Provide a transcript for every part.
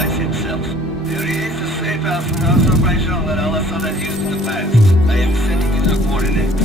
device itself. There is a safe house in Azerbaijan that Al-Asad has used in the past. I am sending you the coordinates.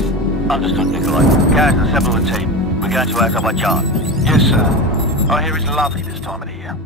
Understood, Nikolai. Gaz assemble the team. We're going to Azerbaijan. Yes, sir. I hear it's lovely this time of the year.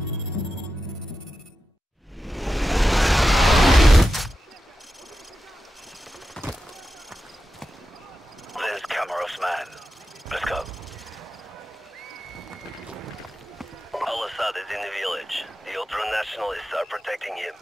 Are protecting him.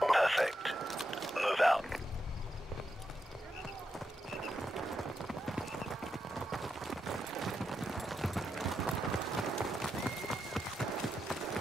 Perfect. Move out.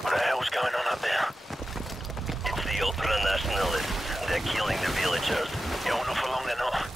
What the hell's going on up there? It's the ultra-nationalists. They're killing the villagers. Yeah, well, not for long they're not.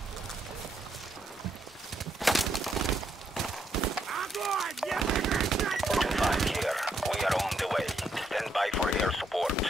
Two five here. We are on the way. Stand by for air support. Two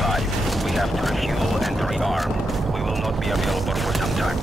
five. We have to refuel and rearm. We will not be available for some time.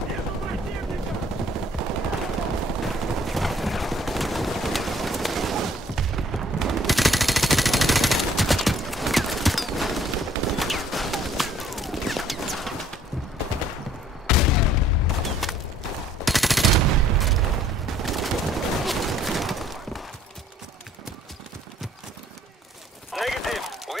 Negative. We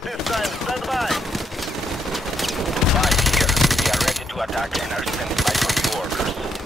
this time. Stand by. Five here. We are ready to attack and are standing by for new orders.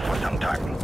for some time.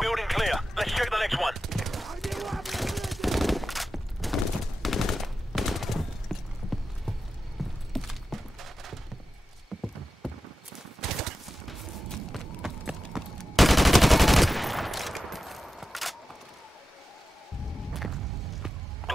Building clear. Let's check the next one.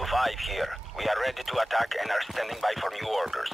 Two five here. We are ready to attack and are standing by for new orders.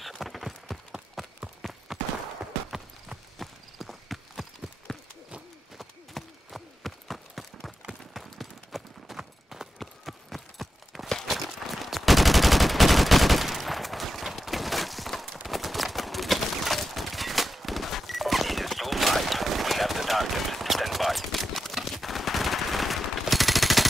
This is two five. We have the target. Stand by.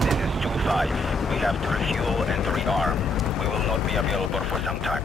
This is 2-5. We have to refuel and rearm. We will not be available for some time.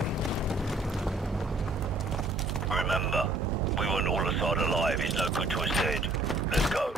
Remember, we want Al-Asad alive. He's no good to us dead. Let's go.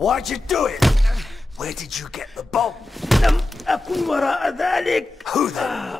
Why'd you do it? Where did you get the bomb? لم أكن وراء ذلك Who then?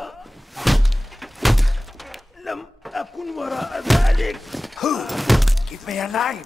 لم أكن وراء ذلك Who? Give me a name.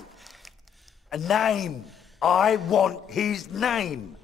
A name. I want his name.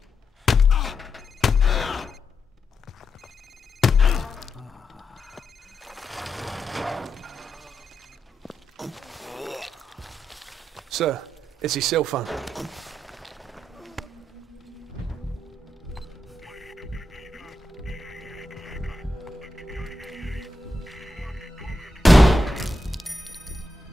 Sir, it's his cell phone.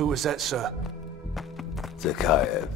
Who was that, sir? Zakayev.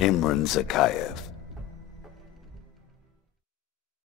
Imran Zakayev.